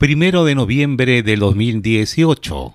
Primero de noviembre de 2018,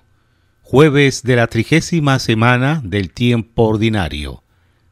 jueves de la trigésima semana del tiempo ordinario,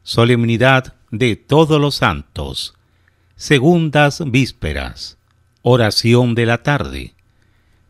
solemnidad de todos los santos, segundas vísperas, oración de la tarde.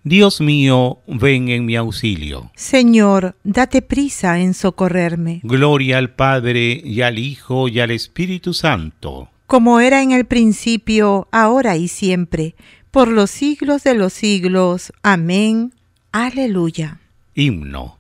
Dios mío, ven en mi auxilio. Señor, date prisa en socorrerme. Gloria al Padre y al Hijo y al Espíritu Santo. Como era en el principio, ahora y siempre, por los siglos de los siglos. Amén. Aleluya. Himno.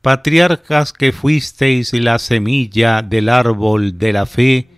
Patriarcas que fuisteis la semilla del árbol de la fe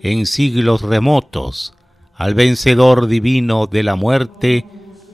en siglos remotos, al vencedor divino de la muerte,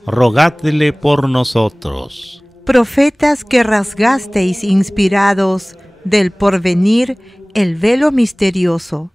rogadle por nosotros. Profetas que rasgasteis inspirados del porvenir el velo misterioso,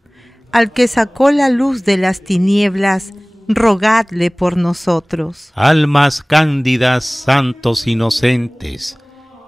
al que sacó la luz de las tinieblas, rogadle por nosotros. Almas cándidas, santos inocentes,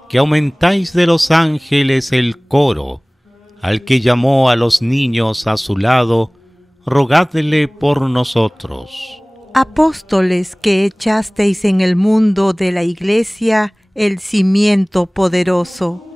que aumentáis de los ángeles el coro, al que llamó a los niños a su lado, rogadle por nosotros. Apóstoles que echasteis en el mundo de la iglesia el cimiento poderoso,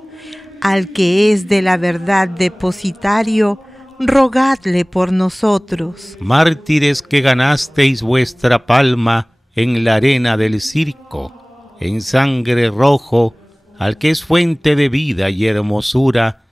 al que es de la verdad depositario, rogadle por nosotros. Mártires que ganasteis vuestra palma en la arena del circo, en sangre rojo, al que es fuente de vida y hermosura,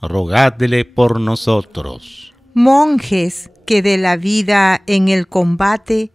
rogadle por nosotros. Monjes que de la vida en el combate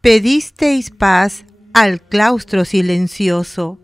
Pedisteis paz al claustro silencioso,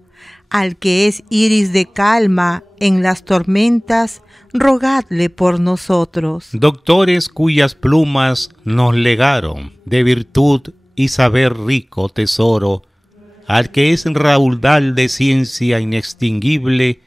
al que es iris de calma en las tormentas, rogadle por nosotros. Doctores cuyas plumas nos legaron de virtud y saber rico tesoro, al que es raudal de ciencia inextinguible,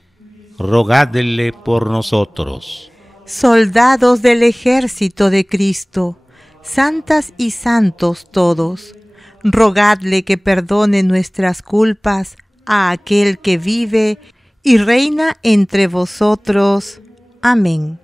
rogadle por nosotros. Soldados del ejército de Cristo, santas y santos todos, rogadle que perdone nuestras culpas a aquel que vive y reina entre vosotros. Amén.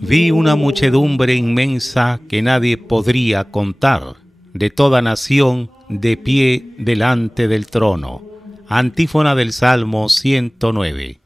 Vi una muchedumbre inmensa que nadie podría contar, de toda nación de pie delante del trono. Antífona del Salmo 109.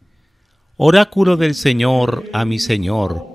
Oráculo del Señor a mi Señor,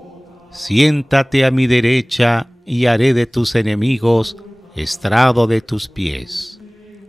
siéntate a mi derecha y haré de tus enemigos estrado de tus pies.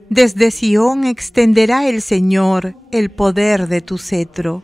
Desde Sión extenderá el Señor el poder de tu cetro.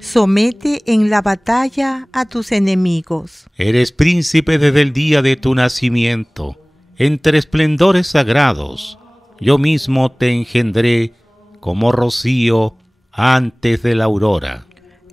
Somete en la batalla a tus enemigos. Eres príncipe desde el día de tu nacimiento, entre esplendores sagrados. Yo mismo te engendré como rocío antes de la aurora.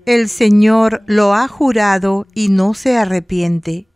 El Señor lo ha jurado y no se arrepiente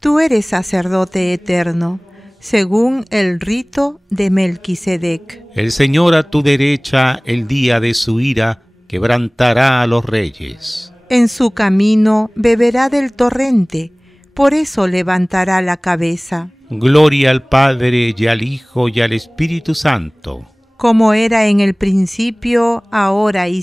Tú eres sacerdote eterno, según el rito de Melquisedec. El Señor a tu derecha, el día de su ira, quebrantará a los reyes. En su camino beberá del torrente, por eso levantará la cabeza. Gloria al Padre y al Hijo y al Espíritu Santo. Como era en el principio, ahora y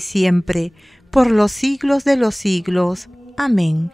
siempre, por los siglos de los siglos. Amén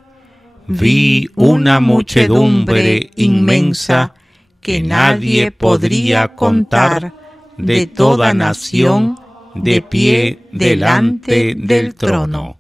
vi una muchedumbre inmensa que nadie podría contar de toda nación de pie delante del trono.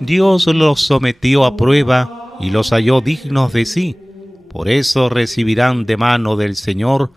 Dios los sometió a prueba y los halló dignos de sí. Por eso recibirán de mano del Señor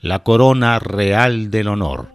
la corona real del honor.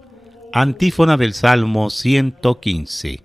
Antífona del Salmo 115.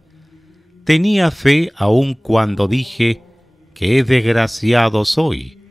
Tenía fe aun cuando dije, qué desgraciado soy.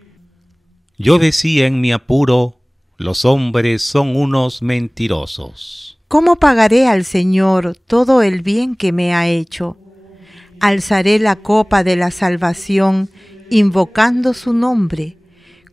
Yo decía en mi apuro, los hombres son unos mentirosos. ¿Cómo pagaré al Señor todo el bien que me ha hecho? Alzaré la copa de la salvación invocando su nombre.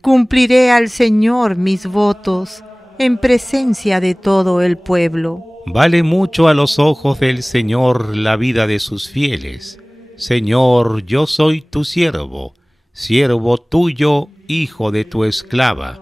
Cumpliré al Señor mis votos en presencia de todo el pueblo. Vale mucho a los ojos del Señor la vida de sus fieles. Señor, yo soy tu siervo, siervo tuyo, hijo de tu esclava.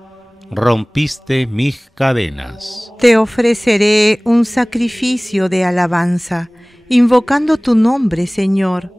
Rompiste mis cadenas. Te ofreceré un sacrificio de alabanza, invocando tu nombre, Señor.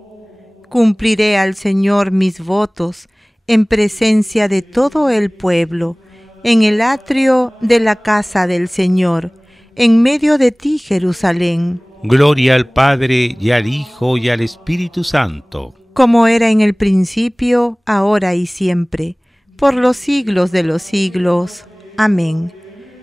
Cumpliré al Señor mis votos en presencia de todo el pueblo, en el atrio de la casa del Señor en medio de ti, Jerusalén. Gloria al Padre y al Hijo y al Espíritu Santo. Como era en el principio, ahora y siempre, por los siglos de los siglos. Amén.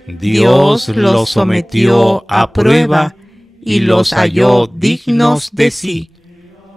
Dios los sometió a prueba y los halló dignos de sí.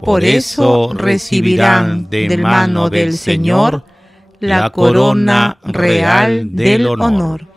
Por eso recibirán de mano del Señor la corona real del honor.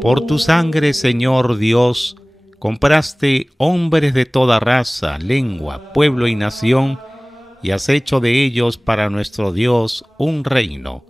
Por tu sangre, Señor Dios, compraste hombres de toda raza, lengua, pueblo y nación, y has hecho de ellos para nuestro Dios un reino.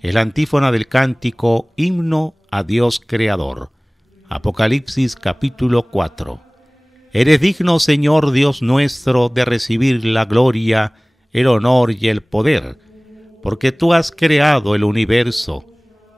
El antífona del cántico, himno a Dios Creador. Apocalipsis capítulo 4. Eres digno, Señor Dios nuestro, de recibir la gloria, el honor y el poder, porque tú has creado el universo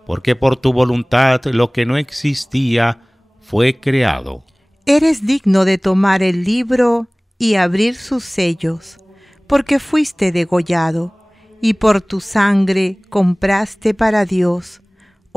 porque por tu voluntad lo que no existía fue creado. Eres digno de tomar el libro y abrir sus sellos, porque fuiste degollado, y por tu sangre compraste para Dios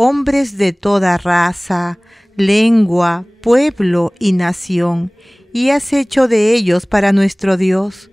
hombres de toda raza, lengua, pueblo y nación, y has hecho de ellos para nuestro Dios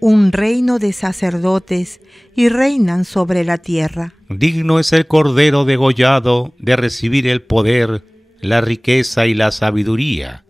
un reino de sacerdotes y reinan sobre la tierra. Digno es el Cordero degollado de recibir el poder, la riqueza y la sabiduría,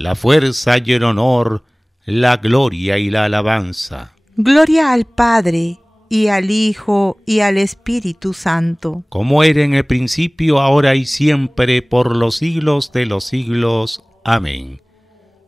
la fuerza y el honor, la gloria y la alabanza. Gloria al Padre, y al Hijo, y al Espíritu Santo. Como era en el principio, ahora y siempre, por los siglos de los siglos. Amén.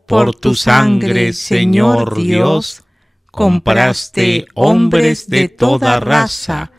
Por, tu sangre, Señor Dios, compraste hombres de toda raza,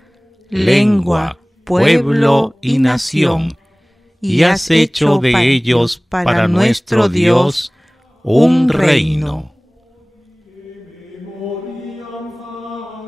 lengua, pueblo y nación, y has hecho de ellos para nuestro Dios un reino.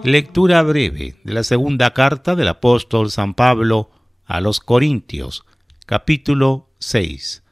Lectura breve de la segunda carta del apóstol San Pablo a los Corintios, capítulo 6.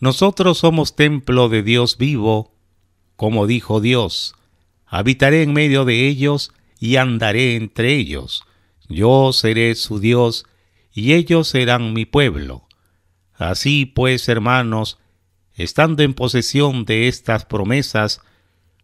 Nosotros somos templo de Dios vivo, como dijo Dios, habitaré en medio de ellos y andaré entre ellos. Yo seré su Dios y ellos serán mi pueblo. Así pues, hermanos, estando en posesión de estas promesas,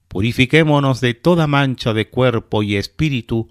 purifiquémonos de toda mancha de cuerpo y espíritu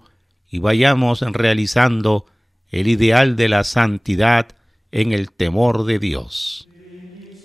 y vayamos realizando el ideal de la santidad en el temor de Dios.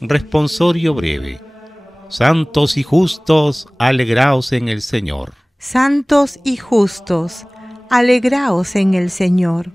Responsorio breve. Santos y justos, alegraos en el Señor. Santos y justos, alegraos en el Señor.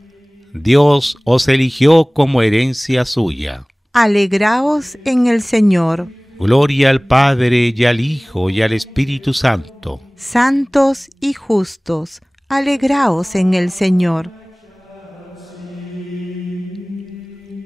Dios os eligió como herencia suya. Alegraos en el Señor. Gloria al Padre y al Hijo y al Espíritu Santo. Santos y justos, alegraos en el Señor.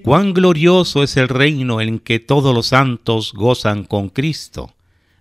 Cuán glorioso es el reino en que todos los santos gozan con Cristo.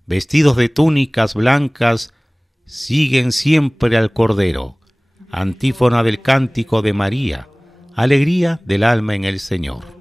Vestidos de túnicas blancas, siguen siempre al Cordero. Antífona del cántico de María, alegría del alma en el Señor.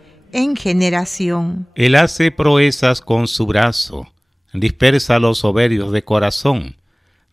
en generación. Él hace proezas con su brazo, dispersa a los soberbios de corazón,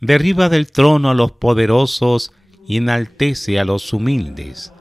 derriba del trono a los poderosos y enaltece a los humildes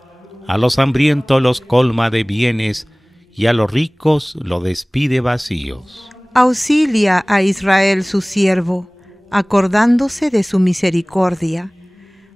a los hambrientos los colma de bienes y a los ricos los despide vacíos. Auxilia a Israel su siervo, acordándose de su misericordia,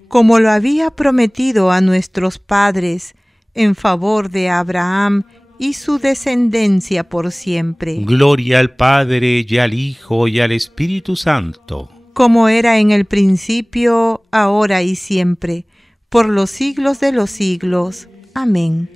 como lo había prometido a nuestros padres, en favor de Abraham y su descendencia por siempre. Gloria al Padre y al Hijo y al Espíritu Santo. Como era en el principio, ahora y siempre, por los siglos de los siglos. Amén.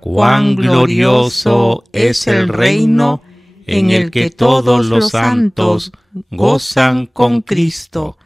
Cuán glorioso es el reino en el que todos los santos gozan con Cristo,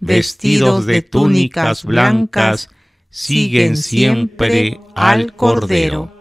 vestidos de túnicas blancas, siguen siempre al Cordero.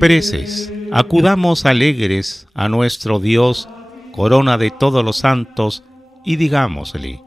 Preces, acudamos alegres a nuestro Dios, corona de todos los santos, y digámosle,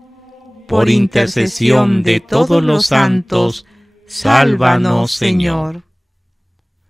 por intercesión de todos los santos, sálvanos Señor.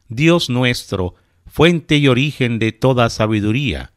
Dios nuestro, fuente y origen de toda sabiduría,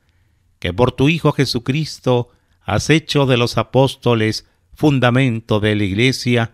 que por tu Hijo Jesucristo has hecho de los apóstoles fundamento de la Iglesia,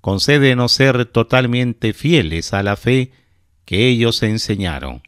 concédenos ser totalmente fieles a la fe que ellos enseñaron.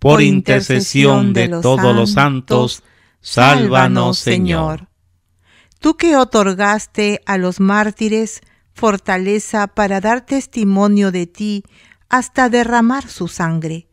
Por intercesión de todos los santos, sálvanos Señor. Tú que otorgaste a los mártires fortaleza para dar testimonio de ti hasta derramar su sangre,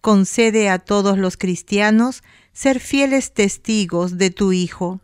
concede a todos los cristianos ser fieles testigos de tu Hijo.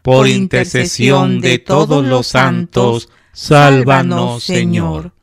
Por intercesión de todos los santos, sálvanos, Señor.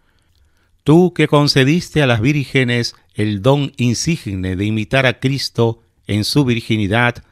Tú que concediste a las vírgenes el don insigne de imitar a Cristo en su virginidad,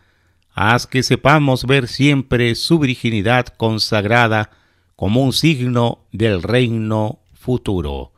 haz que sepamos ver siempre su virginidad consagrada como un signo del reino futuro.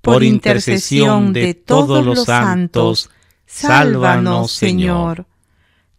Por intercesión de todos los santos, sálvanos, Señor.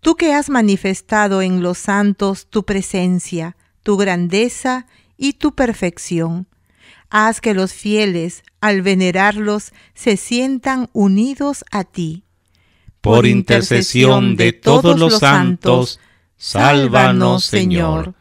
Tú que has manifestado en los santos tu presencia, tu grandeza y tu perfección, haz que los fieles, al venerarlos, se sientan unidos a ti. Por intercesión de todos los santos, sálvanos, Señor.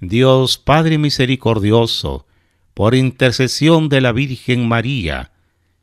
Dios Padre misericordioso, por intercesión de la Virgen María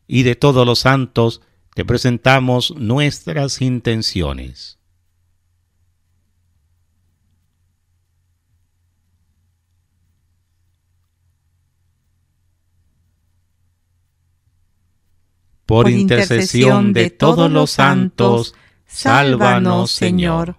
y de todos los santos, te presentamos nuestras intenciones. Por intercesión de todos los santos, sálvanos, Señor.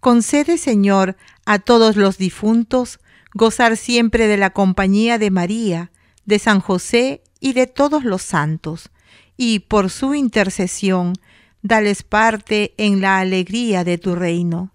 Concede, Señor, a todos los difuntos gozar siempre de la compañía de María, de San José y de todos los santos, y por su intercesión, dales parte en la alegría de tu reino.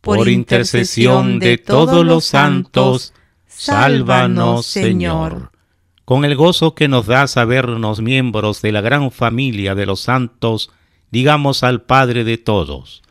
Por, intercesión de todos los santos, sálvanos, Señor. Con el gozo que nos da sabernos miembros de la gran familia de los santos, digamos al Padre de todos,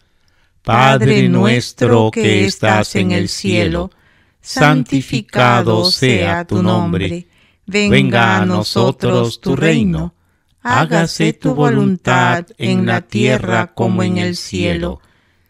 Padre nuestro que estás en el cielo, santificado sea tu nombre, venga a nosotros tu reino, hágase tu voluntad en la tierra como en el cielo.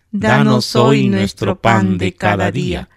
Danos hoy nuestro pan de cada día,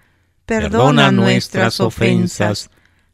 perdona nuestras ofensas,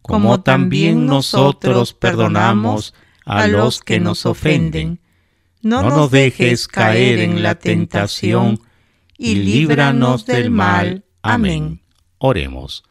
como también nosotros perdonamos a los que nos ofenden. No nos dejes caer en la tentación, y líbranos del mal. Amén. Oremos.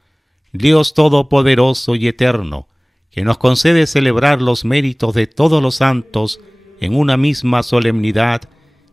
Dios Todopoderoso y Eterno, que nos concede celebrar los méritos de todos los santos en una misma solemnidad,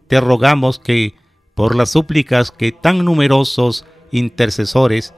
te rogamos que, por las súplicas que tan numerosos intercesores,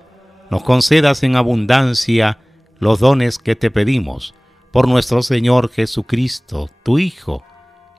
nos concedas en abundancia los dones que te pedimos, por nuestro Señor Jesucristo, tu Hijo,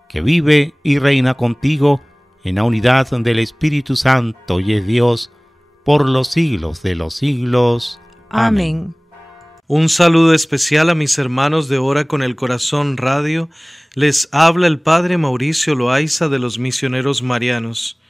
que vive y reina contigo en la unidad del Espíritu Santo y es Dios, por los siglos de los siglos. Amén. Un saludo especial a mis hermanos de Hora con el Corazón Radio. Les habla el Padre Mauricio Loaiza de los Misioneros Marianos.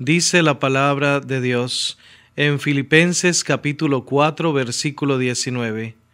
Dice la palabra de Dios en Filipenses capítulo 4 versículo 19.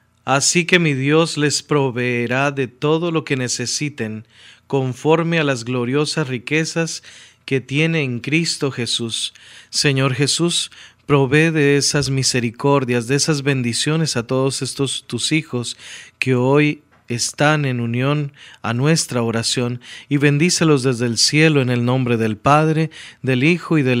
Así que mi Dios les proveerá de todo lo que necesiten, conforme a las gloriosas riquezas que tiene en Cristo Jesús. Señor Jesús, provee de esas misericordias, de esas bendiciones a todos estos tus hijos que hoy están en unión a nuestra oración y bendícelos desde el cielo en el nombre del Padre, del Hijo y del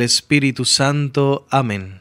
Espíritu Santo. Amén.